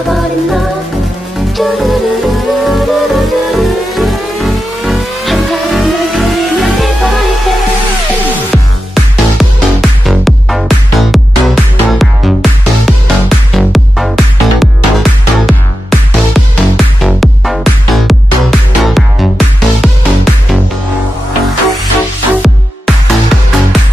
about enough. Do.